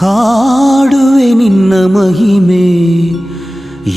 ಹಾಡುವೆ ನಿನ್ನ ಮಹಿಮೆ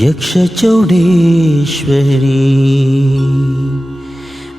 ಯಕ್ಷ ಚೌಡೇಶ್ವರಿ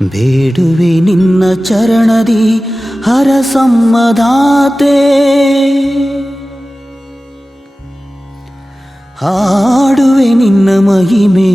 ಬೇಡುವೆ ನಿನ್ನ ಚರಣದಿ ಹರ ಸಮ್ಮದಾತೆ ಹಾಡುವೆ ನಿನ್ನ ಮಹಿಮೆ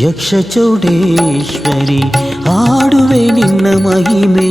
ಯಕ್ಷ ಚೌಡೇಶ್ವರಿ ಹಾಡುವೆ ನಿನ್ನ ಮಹಿಮೆ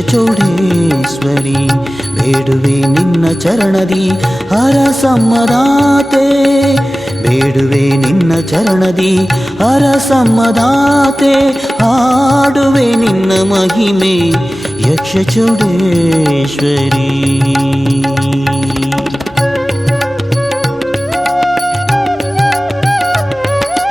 ಚೌಡೇಶ್ವರಿ, ಬೇಡುವೆ ನಿನ್ನ ಚರಣದಿ ಹರ ಸಮ್ಮದಾತೆ. ಬೇಡುವೆ ನಿನ್ನ ಚರಣದಿ ಹರ ಸಮ್ಮದಾತೆ. ಹಾಡುವೆ ನಿನ್ನ ಮಹಿಮೆ ಯಕ್ಷ ಚೌಡೇಶ್ವರಿ.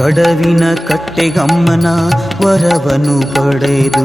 ಕಡವಿನ ಕಟ್ಟೆಗಮ್ಮನ ವರವನು ಪಡೆದು,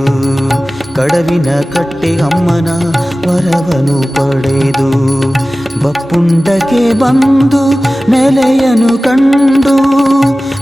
ಕಡವಿನ ಕಟ್ಟೆಗಮ್ಮನ ವರವನು ಪಡೆದು, ಬಪ್ಪುಂಡಕ್ಕೆ ಬಂದು ನೆಲೆಯನು ಕಂಡು,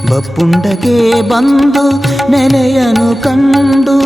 ಬಪ್ಪುಂಡಕ್ಕೆ ಬಂದು ನೆಲೆಯನು ಕಂಡು,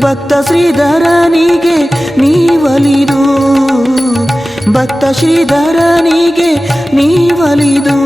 ಭಕ್ತ ಶ್ರೀಧರನಿಗೆ ನೀವಲಿದು, ಭಕ್ತ ಶ್ರೀಧರನಿಗೆ ನೀವಲಿದು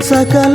ಕಾಯುವ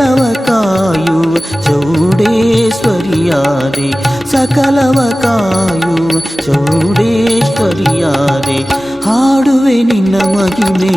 ಚೌಡೇಶ್ವರಿಯಾದೆ ಸಕಲವ ಕಾಯು ಚೌಡೇಶ್ವರಿಯಾದೆ, ಹಾಡುವೆ ನಿನ್ನ ಮಹಿಮೆ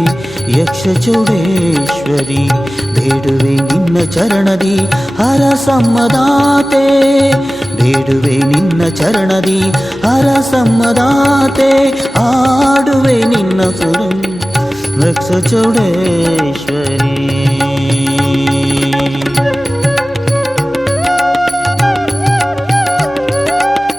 ಯಕ್ಷ ಚೌಡೇಶ್ವರಿ, ಬೇಡುವೆ ನಿನ್ನ ಚರಣದಿ ಹರ ಸಮ್ಮದಾತೆ ಬೇಡುವೆ ನಿನ್ನ ಚರಣದಿ ಹರ ಸಮ್ಮದಾತೆ ಆಡುವೆ ನಿನ್ನ ಸುರ ಯಕ್ಷ ಚೌಡೇಶ್ವರಿ.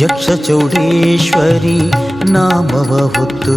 ಯಕ್ಷ ಚೌಡೇಶ್ವರಿ ನಾಮವ ಹೊತ್ತು.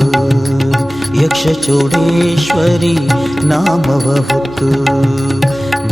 ಯಕ್ಷ ಚೌಡೇಶ್ವರಿ ನಾಮವ ಹೊತ್ತು.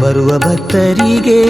ಬರುವ ಭಕ್ತರಿಗೆ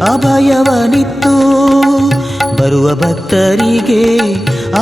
ಅಭಯವನಿತ್ತು. ಬರುವ ಭಕ್ತರಿಗೆ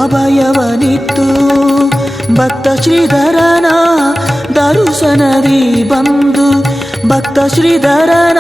ಅಭಯವನಿತ್ತು. ಭಕ್ತ ಶ್ರೀಧರನ ದರುಶನರಿ ಬಂದು, ಭಕ್ತ ಶ್ರೀಧರನ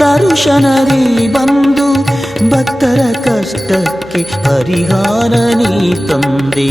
ದರುಶನರಿ ಬಂದು, ಭಕ್ತರ ಕಷ್ಟಕ್ಕೆ ಪರಿಹಾರ ನೀ ತಂದೆ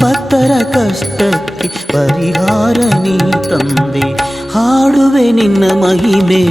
ಭಕ್ತರ ಕಷ್ಟಕ್ಕೆ ಪರಿಹಾರ ನೀ ತಂದೆ ಹಾಡುವೆ ನಿನ್ನ ಮಹಿಮೆ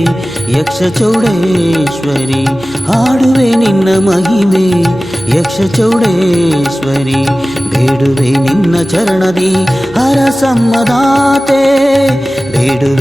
ಯಕ್ಷ ಚೌಡೇಶ್ವರಿ ಹಾಡುವೆ ನಿನ್ನ ಮಹಿಮೆ ಯಕ್ಷ ಚೌಡೇಶ್ವರಿ ಬೇಡುವೆ ನಿನ್ನ ಚರಣದಿ ಹರ ಸಮ್ಮದಾತೆ ಬೇಡುವೆ ನಿನ್ನ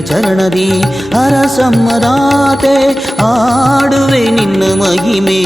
ಚರಣದಿ ಹರ ಸಮ್ಮದಾತೆ ಹಾಡುವೆ ನಿನ್ನ ಮಹಿಮೆ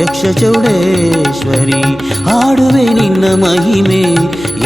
ಯಕ್ಷ ಚೌಡೇಶ್ವರಿ ಹಾಡುವೆ ನಿನ್ನ ಮಹಿಮೆ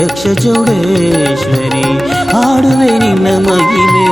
ಯಕ್ಷ ಚೌಡೇಶ್ವರಿ ಹಾಡುವೆ ನಿನ್ನ ಮಹಿಮೆ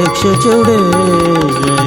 ಯಕ್ಷ ಚೌಡೇಶ್ವರಿ